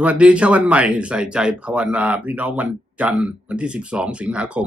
สวัสดีเช้าวันใหม่ใส่ใจภาวนาพี่น้องวันจันทร์วันที่ 12 สิงหาคม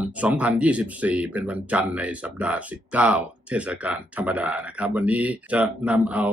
2024 เป็นวันจันทร์ในสัปดาห์ 19 เทศกาลธรรมดานะครับ วันนี้จะนำเอา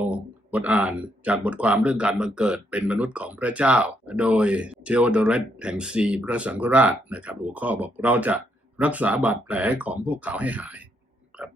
บทอ่านจากบทความเรื่องการบังเกิดเป็นมนุษย์ของพระเจ้า โดยเทโอโดเรตแห่งซีพระสังฆราชนะครับหัวข้อบอกเราจะรักษาบาดแผลของพวกเขาให้หายครับ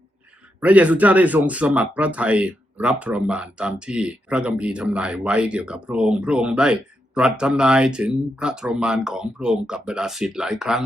พระเยซูเจ้าได้ทรงสมัครพระทัยรับทรมานตามที่พระคัมภีร์ทำนายไว้เกี่ยวกับพระองค์พระองค์ได้ ตรัสทำนายถึงพระทรมานของพระองค์กับบรรดาศิษย์หลายครั้ง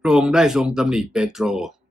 พระองค์ได้ทรงตำหนิเปโตร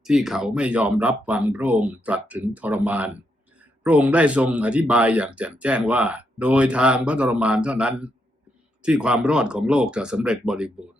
ที่เขาไม่ยอมรับฟังพระองค์ตรัสถึงทรมาน พระองค์ได้ทรงอธิบายอย่างแจ่มแจ้งว่า โดยทางพระทรมานเท่านั้น ที่ความรอดของโลกจะสำเร็จบริบูรณ์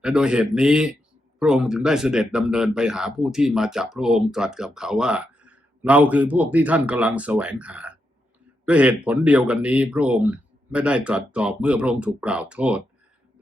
และโดยเหตุนี้พระองค์จึงได้เสด็จดำเนินไปหาผู้ที่มาจากพระองค์ตรัสกับเขาว่า เราคือพวกที่ท่านกำลังแสวงหา ด้วยเหตุผลเดียวกันนี้พระองค์ ไม่ได้ตรัสตอบเมื่อพระองค์ถูกกล่าวโทษ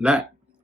และ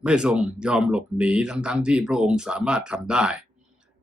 ไม่ทรงยอมหลบหนีทั้งๆทที่พระองค์สามารถทำได้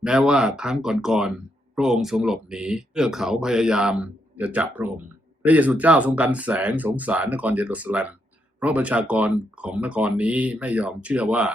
แม้ว่าครั้งก่อนๆพระองค์ทรงหลบหนีเมื่อเขาพยายามจะจับพระองค์พระเยซูเจ้าทรงกันแสงสงสารนครเยรูซาเล็มเพราะประชากรของนครนี้ไม่ยอมเชื่อว่า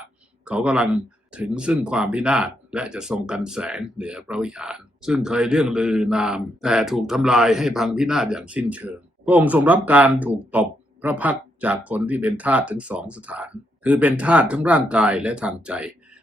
เขากำลังถึงซึ่งความพินาศและจะทรงกันแสงเหนือพระวิหาร ซึ่งเคยเรื่องลือนาม แต่ถูกทำลายให้พังพินาศอย่างสิ้นเชิง พระองค์ทรงรับการถูกตบ พระพักจากคนที่เป็นทาสถึงสองสถาน คือเป็นทาสทั้งร่างกายและทางใจ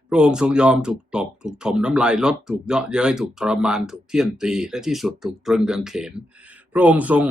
พระองค์ทรงยอมถูกตบ ถูกถมน้ำลายลด ถูกเยาะเย้ยถูกทรมาน ถูกเที่ยนตี และที่สุดถูกตรึงกางเขน พระองค์ทรง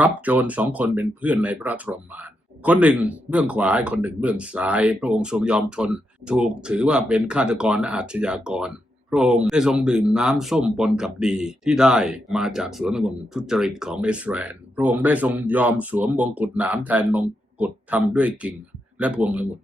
รับโจรสองคนเป็นเพื่อนในพระทรมาน คนหนึ่งเบื้องขวาคนหนึ่งเบื้องซ้าย พระองค์ทรงยอมทน ถูกถือว่าเป็นฆาตกรและอาชญากร ระองค์ได้ทรงดื่มน้ำส้มปนกับดีที่ได้มาจากสวนองุ่นทุจริตของอิสราเอลพระองค์ได้ทรงยอมสวมมงกุฎหนามแทนมงกุฎทำด้วยกิ่งและพวงองุ่น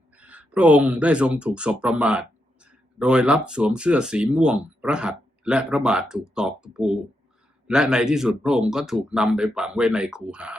พระองค์ได้ทรงถูกศพประมาท โดยรับสวมเสื้อสีม่วง พระหัตถ์และพระบาทถูกตอกตะปู และในที่สุดพระองค์ก็ถูกนำไปฝังไว้ในคูหา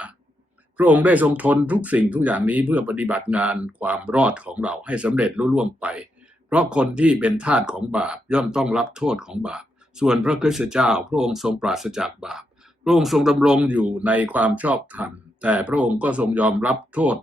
พระองค์ได้ทรงทนทุกสิ่งทุกอย่างนี้เพื่อปฏิบัติงานความรอดของเราให้สำเร็จลุล่วงไป เพราะคนที่เป็นทาสของบาปย่อมต้องรับโทษของบาป ส่วนพระคริสตเจ้าพระองค์ทรงปราศจากบาป พระองค์ทรงดำรงอยู่ในความชอบธรรม แต่พระองค์ก็ทรงยอมรับโทษ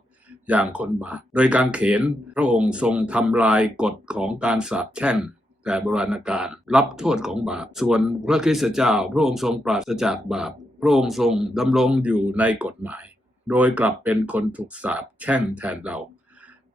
อย่างคนบาป โดยการเขนพระองค์ทรงทำลายกฎของการสาปแช่งแต่โบราณกาลรับโทษของบาป ส่วนพระคริสตเจ้า พระองค์ทรงปราศจากบาป พระองค์ทรงดำรงอยู่ในกฎหมาย โดยกลับเป็นคนถูกสาปแช่งแทนเรา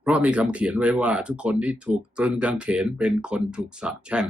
เพราะมีคำเขียนไว้ว่าทุกคนที่ถูกตรึงกางเขนเป็นคนถูกสาปแช่ง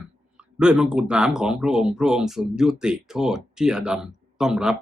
ด้วยมงกุฎหนามของพระองค์พระองค์ทรงยุติโทษที่อาดัมต้องรับ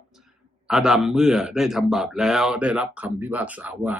อาดัมเมื่อได้ทำบาปแล้วได้รับคำพิพากษาว่า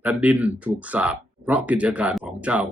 แผ่นดินถูกสาปเพราะกิจการของเจ้า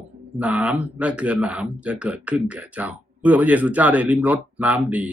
หนามและเกลือหนามจะเกิดขึ้นแก่เจ้า เมื่อพระเยซูเจ้าได้ลิ้มรสน้ำดี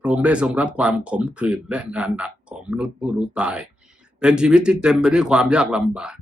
พระองค์ได้ทรงรับความขมขื่นและงานหนักของมนุษย์ผู้รู้ตาย เป็นชีวิตที่เต็มไปด้วยความยากลำบาก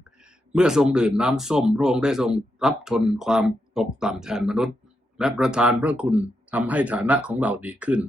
เมื่อทรงดื่มน้ำส้มพระองค์ได้ทรงรับทนความตกต่ำแทนมนุษย์ และประทานพระคุณทำให้ฐานะของเราดีขึ้น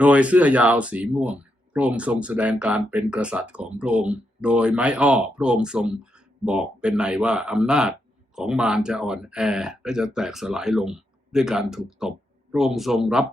โดยเสื้อยาวสีม่วง พระองค์ทรงแสดงการเป็นกษัตริย์ของพระองค์ โดยไม้อ้อพระองค์ทรงบอกเป็นในว่าอำนาจของมารจะอ่อนแอและจะแตกสลายลงด้วยการถูกตบพระองค์ทรงรับ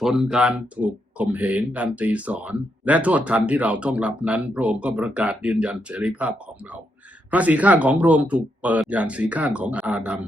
ทนการถูกข่มเหงการตีสอน และโทษทันที่เราต้องรับนั้น พระองค์ก็ประกาศยืนยันเสรีภาพของเรา พระสีข้างของพระองค์ถูกเปิดอย่างสีข้างของอาดัม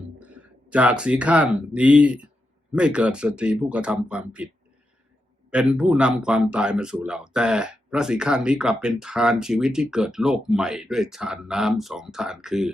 จากสีข้างนี้ไม่เกิดสตรีผู้กระทำความผิด เป็นผู้นำความตายมาสู่เรา แต่พระสีข้างนี้กลับเป็นทานชีวิตที่เกิดโลกใหม่ ด้วยทานน้ำสองทานคือ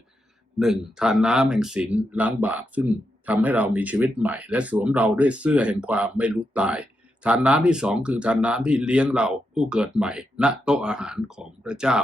หนึ่งทานน้ำแห่งศีลล้างบาปซึ่งทำให้เรามีชีวิตใหม่ และสวมเราด้วยเสื้อแห่งความไม่รู้ตาย ทานน้ำที่สองคือทานน้ำที่เลี้ยงเราผู้เกิดใหม่ณโต๊ะอาหารของพระเจ้า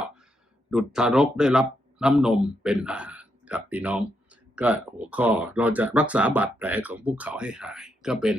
ดุจทารกได้รับน้ำนมเป็นอาหารครับพี่น้อง ก็หัวข้อเราจะรักษาบาดแผลของพวกเขาให้หาย ก็เป็น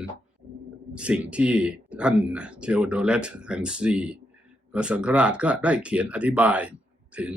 สิ่งที่ท่านเทโอโดเลตแห่งซีพระสังฆราชก็ได้เขียนอธิบายถึง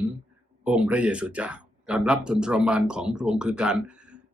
องค์พระเยซูเจ้า การรับทนทรมานของพระองค์คือการ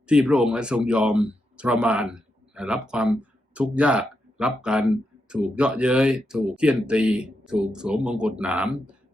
ที่พระองค์ทรงยอมทรมานรับความทุกข์ยาก รับการถูกเยาะเย้ยถูกเคี่ยนตี ถูกสวมมงกุฎหนาม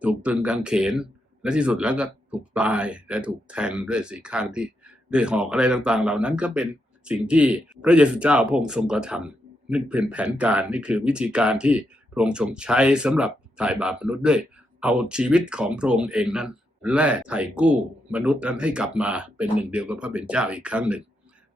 ถูกตึงกางเขน และที่สุดแล้วก็ถูกตายและถูกแทงด้วยสีข้างที่ด้วยหอกอะไรต่างๆ เหล่านั้นก็เป็นสิ่งที่พระเยซูเจ้าพระองค์ทรงกระทำนี่เป็นแผนการนี่คือวิธีการที่พระองค์ทรงใช้สำหรับถ่ายบาปมนุษย์ด้วย เอาชีวิตของพระองค์เองนั้นและไถ่กู้มนุษย์นั้นให้กลับมาเป็นหนึ่งเดียวกับพระเป็นเจ้าอีกครั้งหนึ่ง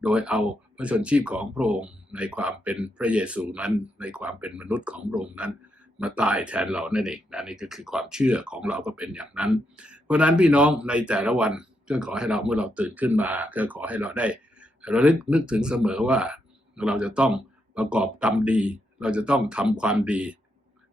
โดยเอา พระชนชีพของพระองค์ในความเป็นพระเยซูนั้น ในความเป็นมนุษย์ของพระองค์นั้น มาตายแทนเรานั่นเองนะนี่ก็คือความเชื่อของเราก็เป็นอย่างนั้น เพราะนั้นพี่น้องในแต่ละวันก็ขอให้เราเมื่อเราตื่นขึ้นมา ก็ขอให้เราได้ระลึกนึกถึงเสมอว่า เราจะต้องประกอบกรรมดี เราจะต้องทำความดี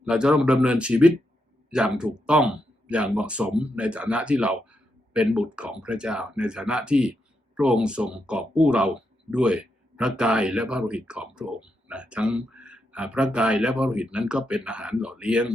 เราจะต้องดำเนินชีวิตอย่างถูกต้องอย่างเหมาะสมในฐานะที่เราเป็นบุตรของพระเจ้า ในฐานะที่พระองค์ทรงกอบกู้เราด้วย พระกายและพระโลหิตของพระองค์นะทั้งพระกายและพระโลหิตนั้นก็เป็นอาหารหล่อเลี้ยง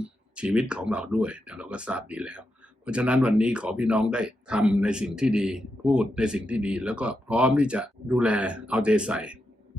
ชีวิตของเราด้วยแต่เราก็ทราบดีแล้ว เพราะฉะนั้นวันนี้ขอพี่น้องได้ทำในสิ่งที่ดี พูดในสิ่งที่ดี แล้วก็พร้อมที่จะดูแลเอาใจใส่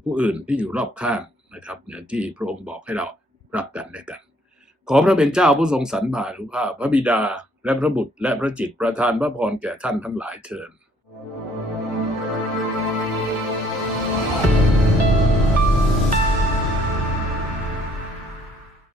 ผู้อื่นที่อยู่รอบข้างนะครับเหนือนที่พระองค์บอกให้เรารักกันและกัน ขอพระเป็นเจ้าผู้ทรงสรรผ่านุภาพพระบิดาและพระบุตรและพระจิตประทานพระพรแก่ท่านทั้งหลายเชิญ